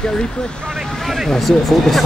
Get a replay. That's it, focus.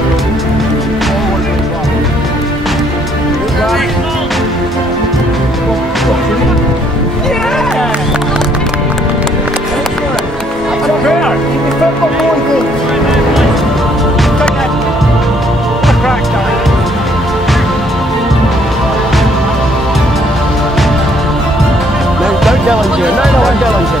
No, don't Dellinger. No, no, I'm Dellinger.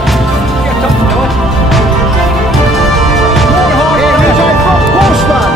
Here, who's out front? Postman.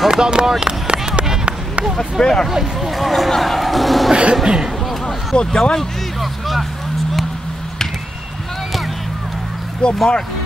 Well done, Mark. That's better. Go on, Dylan. Go on,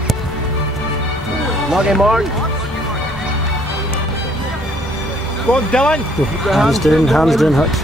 Mark. Lucky Mark. Go on, Dylan. Hands down, hands down, Hutch.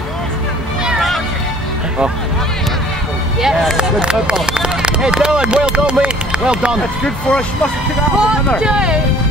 Good football. Hey, Dylan, well done, mate. Well done. That's good for us. You must have took that off the winner.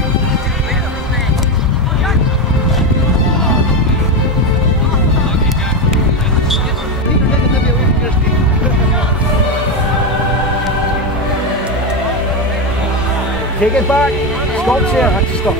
Take it back. Scott's here. That's stuff.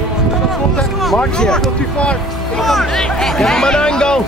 Mark's here. Go too far. Give him an angle.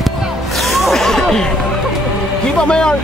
Keep him here.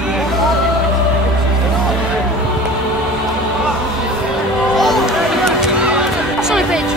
Sorry, bitch.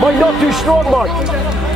Might not too strong, Mark.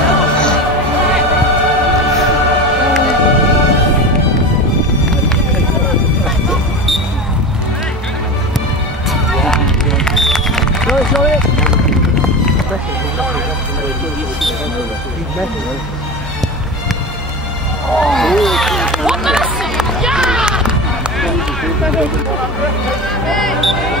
Yeah!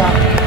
した。